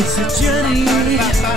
It's a journey. It's a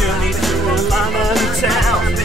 journey through London town.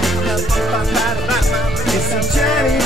It's a journey.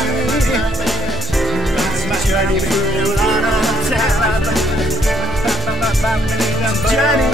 It's a journey through London town. A journey.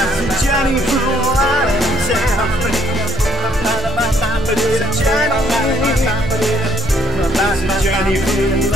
It's a journey through London town. It's a journey. It's a journey through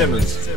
Symonds.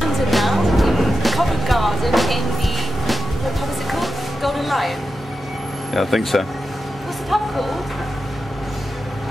London now, in Covent Garden, in the, what pub is it called? Golden Lion. Yeah, I think so. What's the pub called?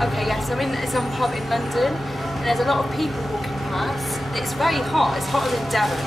Okay, yes, I'm in some pub in London, and there's a lot of people walking past. It's very hot, it's hotter than Devon,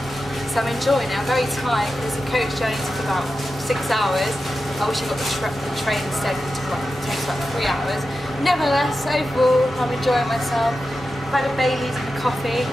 so I'm enjoying it. I'm very tired because the coach journey took about six hours. I wish I got the, tra- the train instead, it took about, takes about three hours. Nevertheless, overall, I'm enjoying myself. I've had a Bailey's and a coffee,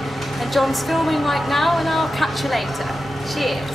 and John's filming right now, and I'll catch you later. Cheers.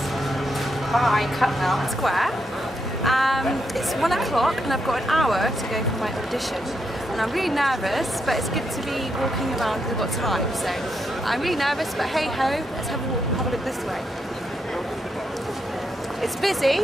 Bye, cut now. Square. Um, it's one o'clock and I've got an hour to go for my audition. And I'm really nervous, but it's good to be walking around because I've got time. So I'm really nervous, but hey ho, let's have a, walk, have a look this way. It's busy,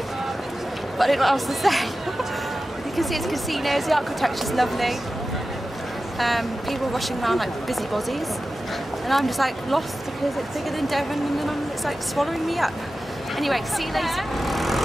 but I don't know what else to say. you can see it's casinos, the architecture's lovely. Um, people rushing around like busybodies. And I'm just like lost because it's bigger than Devon and then I'm, it's like swallowing me up. Anyway, see you later.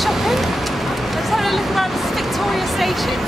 Shopping. Let's have a look around this Victoria Station.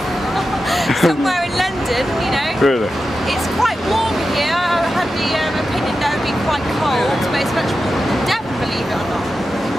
Somewhere in London, you know. Really? It's quite warm here. I had the um, opinion that it would be quite cold, but it's much warmer than Devon, believe it or not.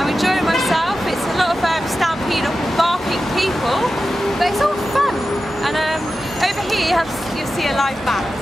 I'm enjoying myself. It's a lot of um, stampede of barking people, but it's all fun. And um, over here you have you'll see a live band.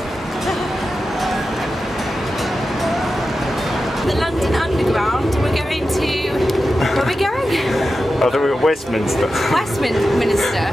I think we're at Westminster. Westminster.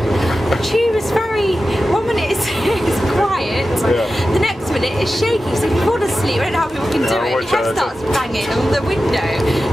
The tube is very. One minute it's, it's quiet, Yeah. the next minute it's shaky. So if you fall asleep, I don't know how people can do Yeah, it. Your head starts banging on the window,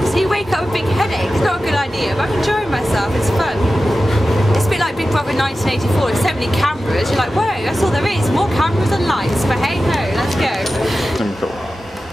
so you wake up with a big headache. It's not a good idea, but I'm enjoying myself. It's fun. It's a bit like Big Brother 1984. There's so many cameras. You're like, whoa, that's all there is. More cameras and lights. But hey ho, let's go. Simple.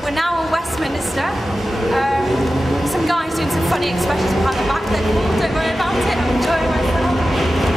We're now on Westminster. Um, some guys doing funny expressions behind the back. They're don't worry about it. I'm enjoying myself.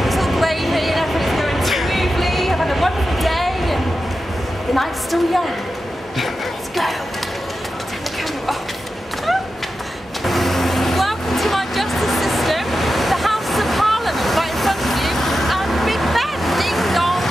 It's all gravy and everything's going smoothly. I've had a wonderful day and the night's still young. Let's go. Turn the camera off. Welcome to my justice system. The House of Parliament right in front of you and Big Ben. Ding dong.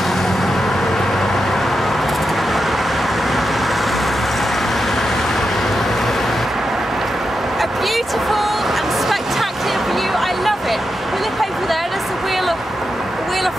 a beautiful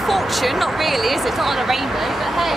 fortune. Not really, is it? It's not on a rainbow, but hey.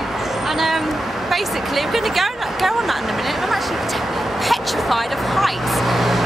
And um, basically, we're going to go on that, go on that in a minute. I'm actually petrified of heights,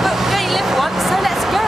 but we only live once, so let's go.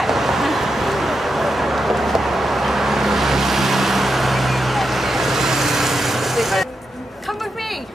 Come with me.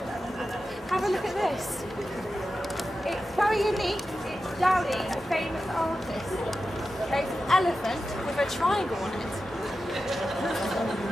Have a look at this. It's very unique. It's Dali, a famous artist. There's an elephant with a triangle on it.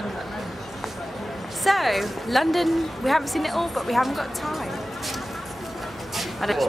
So, London, we haven't seen it all, but we haven't got time. I don't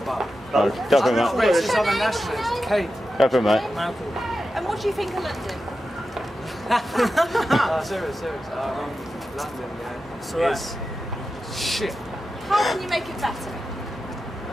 Oh, Definitely, mate. What's your name? Kate. Definitely, mate. And what do you think of London? Uh, serious, serious. Um, London, yeah. So uh, It's shit. How can you make it better?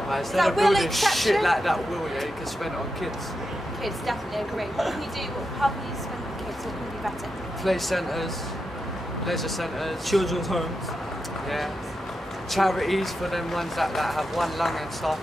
Like, instead that of Will building exception? shit like that, will yeah, you can spend it on kids. Kids definitely agree. What can you do? How can you spend the kids? What can you do better? Play centres, leisure centres, children's homes. yeah. Charities for them ones that, that have one lung and stuff.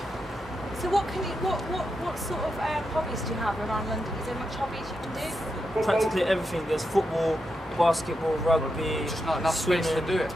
So what can you, what, what, what sort of um, hobbies do you have around London? Is there much hobbies you can do? Practically everything. There's football, basketball, rugby, Just not enough space to do it.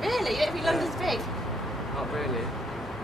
Really? You don't think London's big? Not really.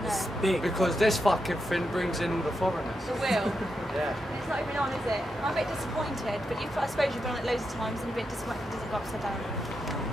It's big. Because this fucking thing brings in the foreigners. The wheel. Yeah. It's not even on, is it? I'm a bit disappointed, but you've, I suppose you've been on it loads of times and a bit disappointed it doesn't go upside down.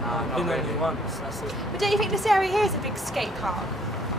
No, not Been really. only once. That's it. But don't you think this area here is a big skate park?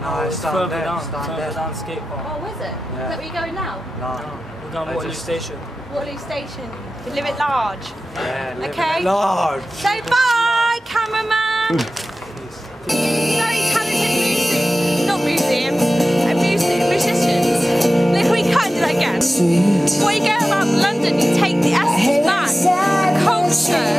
No, it's down further there. down. It's down further there. down skate park. Oh, is it? Is Yeah. that where you're going now? No. We're down I Waterloo just- Station. Waterloo Station. You live it large. Yeah, living Okay. at large. Say bye, cameraman!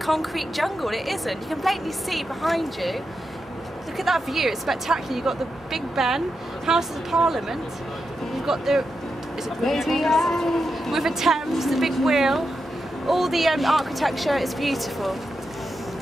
concrete jungle? It isn't. You can blatantly see behind you. Look at that view, it's spectacular. You've got the Big Ben, Houses of Parliament, you've got the is it Maybe River Thames, the big wheel, all the um, architecture is beautiful.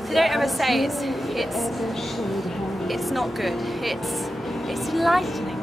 So don't ever say it's it's it's not good. It's it's enlightening.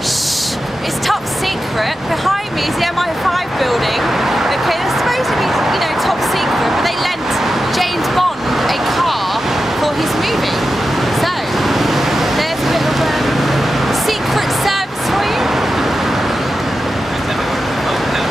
Shh! It's top secret. Behind me is the MI5 building. Okay, they're supposed to be, you know, top secret, but they lent James Bond a car for his movie. So, there's a bit um, secret service for you.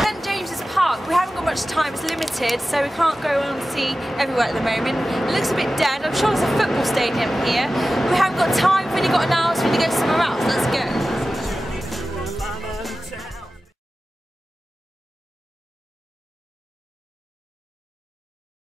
St James's Park, we haven't got much time, it's limited, so we can't go and see everywhere at the moment. It looks a bit dead, I'm sure there's a football stadium here. We haven't got time, we've only got an hour, so we need to go somewhere else. Let's go.